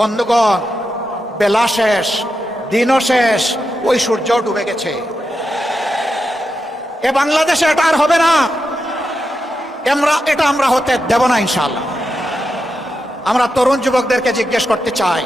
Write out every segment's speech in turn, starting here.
বন্ধুগণ, বেলা শেষ, দিনও শেষ, ওই সূর্য ডুবে গেছে। এ বাংলাদেশে এটা আর হবে না। আমরা, এটা আমরা হতে দেব না ইনশাল্লাহ আমরা তরুণ যুবকদেরকে জিজ্ঞেস করতে চাই,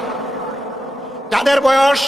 যাদের বয়স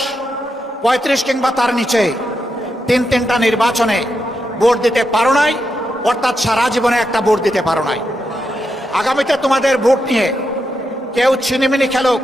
পঁয়ত্রিশ কিংবা তার নিচে, তিন তিনটা নির্বাচনে ভোট দিতে পারো নাই, অর্থাৎ সারা জীবনে একটা ভোট দিতে পারো নাই। আগামীতে তোমাদের ভোট নিয়ে কেউ ছিনিমিনি খেলুক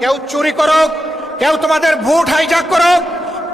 কেউ চুরি করুক, কেউ তোমাদের ভোট হাইজাক করুক,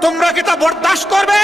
তোমরা কি তা বরদাস্ত করবে?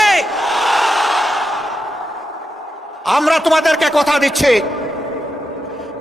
আমরা তোমাদেরকে কথা দিচ্ছি।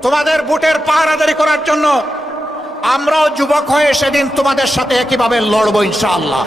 তোমাদের ভোটের পাহারাদারি করার জন্য আমরাও যুবক হয়ে সেদিন তোমাদের সাথে একইভাবে লড়বো ইনশাআল্লাহ।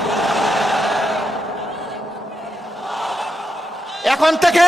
এখন থেকে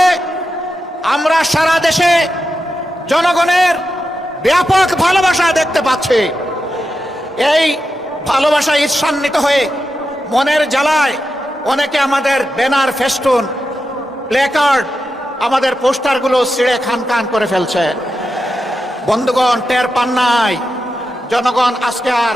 আমরা সারা দেশে জনগণের ব্যাপক ভালোবাসা দেখতে পাচ্ছি। এই ভালোবাসা ঈর্ষান্বিত হয়ে মনের জ্বালায় অনেকে আমাদের ব্যানার, ফেস্টুন, প্লেকার্ড, আমাদের পোস্টারগুলো ছিঁড়ে খান খান করে ফেলছে। বন্ধুগণ, টের পান নাই। জনগণ, আজকে আর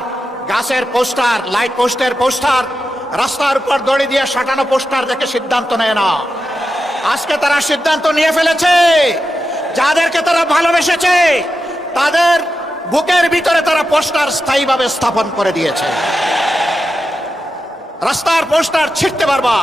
গাছের পোস্টার, লাইট পোস্টের পোস্টার, রাস্তার উপর দড়ি দিয়ে সাঁটানো পোস্টার দেখে সিদ্ধান্ত নেয় না। আজকে তারা সিদ্ধান্ত নিয়ে ফেলেছে। যাদেরকে তারা ভালোবেসেছে, তাদের বুকের ভিতরে তারা পোস্টার স্থায়ীভাবে স্থাপন করে দিয়েছে। রাস্তার পোস্টার ছিটতে পারবা,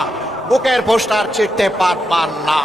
বুকের পোস্টার ছিটতে পারবা না।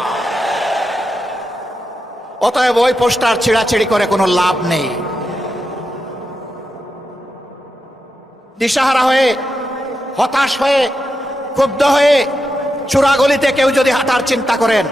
অতএব ওই পোস্টার ছিঁড়াছিড়ি করে কোনো লাভ নেই। দিশাহারা হয়ে, হতাশ হয়ে, ক্ষুব্ধ হয়ে চূড়াগলিতে কেউ যদি হাঁটার চিন্তা করেন,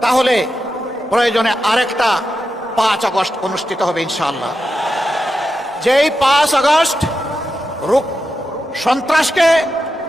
তাহলে প্রয়োজনে আরেকটা পাঁচ আগস্ট অনুষ্ঠিত হবে ইনশাআল্লাহ। যেই পাঁচ আগস্ট সন্ত্রাসকে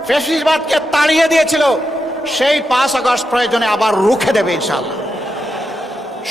ফেসিসবাদকে তাড়িয়ে দিয়েছিল, সেই পাঁচ আগস্ট প্রয়োজনে আবার রুখে দেবে ইনশাআল্লাহ।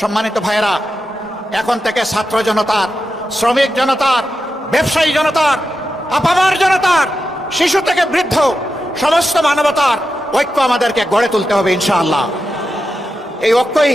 সম্মানিত ভাইয়েরা, এখন থেকে ছাত্র জনতার, শ্রমিক জনতার, ব্যবসায়ী জনতার, আপামার জনতার, শিশু থেকে বৃদ্ধ, সমস্ত মানবতার ঐক্য আমাদেরকে গড়ে তুলতে হবে ইনশাআল্লাহ। এই ঐক্যই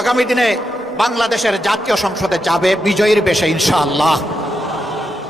আগামী দিনে বাংলাদেশের জাতীয় সংসদে যাবে বিজয়ীর বেশে, ইনশাআল্লাহ।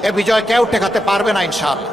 এ বিজয় কেউ ঠেকাতে পারবে না, ইনশাআল্লাহ।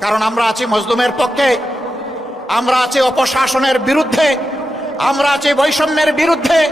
কারণ আমরা আছি মজলুমের পক্ষে, আমরা আছি অপশাসনের বিরুদ্ধে, আমরা আছি বৈষম্যের বিরুদ্ধে,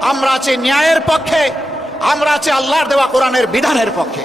আমরা আছি ন্যায়ের পক্ষে, আমরা আছি আল্লাহর দেওয়া কোরআনের বিধানের পক্ষে।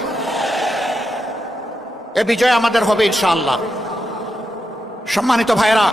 এ বিজয় আমাদের হবে, ইনশাআল্লাহ। সম্মানিত ভাইরা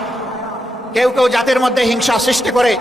কেউ কেউ জাতির মধ্যে হিংসা সৃষ্টি করে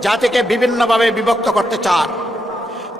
জাতিকে বিভিন্নভাবে বিভক্ত করতে চান।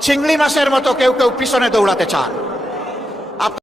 চিংড়ি মাছের মতো কেউ কেউ পিছনে দৌড়াতে চান।